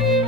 you.